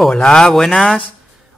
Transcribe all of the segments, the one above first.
Hola, buenas.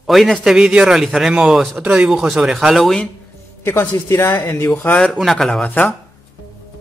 Hoy en este vídeo realizaremos otro dibujo sobre Halloween que consistirá en dibujar una calabaza.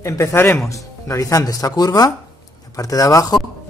Empezaremos realizando esta curva, la parte de abajo.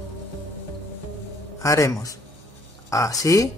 Haremos así.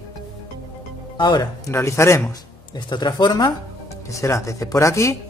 Ahora realizaremos esta otra forma, que será desde por aquí.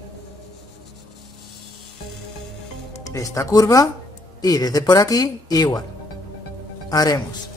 Esta curva y desde por aquí igual. Haremos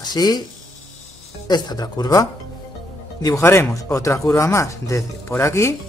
así esta otra curva. Dibujaremos otra curva más desde por aquí.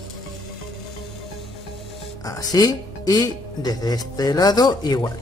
Así. Y desde este lado igual.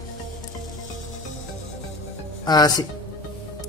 Así.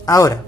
Ahora,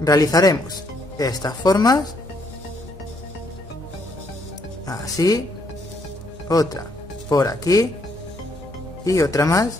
realizaremos estas formas. Así. Otra por aquí. Y otra más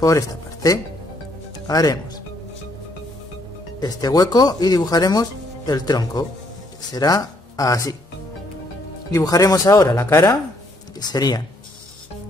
por esta parte. Haremos este hueco y dibujaremos el tronco. Será así. Dibujaremos ahora la cara, que serían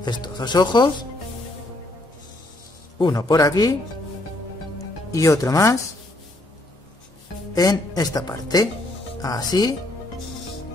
estos dos ojos. Uno por aquí y otro más en esta parte. Así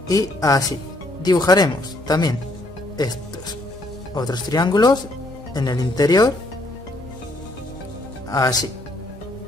y así. Dibujaremos también estos otros triángulos en el interior. Así.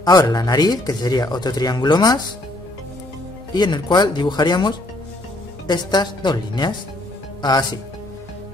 Ahora la nariz, que sería otro triángulo más, y en el cual dibujaríamos estas dos líneas, así.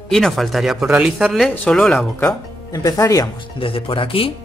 Y nos faltaría por realizarle solo la boca. Empezaríamos desde por aquí,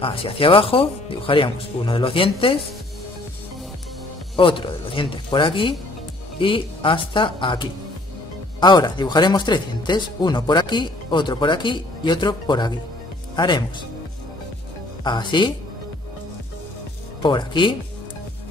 así hacia abajo, dibujaríamos uno de los dientes, otro de los dientes por aquí y hasta aquí. Ahora dibujaremos tres dientes, uno por aquí, otro por aquí y otro por aquí. Haremos así por aquí.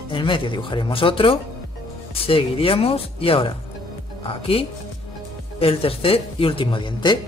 En medio dibujaremos otro. Seguiríamos. Y ahora aquí. El tercer y último diente.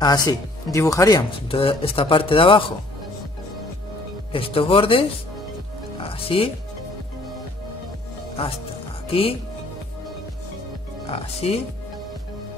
Así, dibujaríamos. Esta parte de abajo. Estos bordes, así, hasta aquí, así,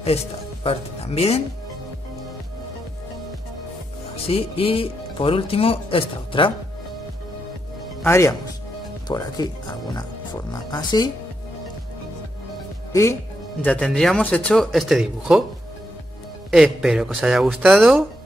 esta parte también, así. Y por último esta otra haríamos por aquí alguna forma así. Y ya tendríamos hecho este dibujo. Espero que os haya gustado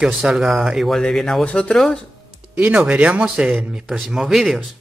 que os salga igual de bien a vosotros y nos veríamos en mis próximos vídeos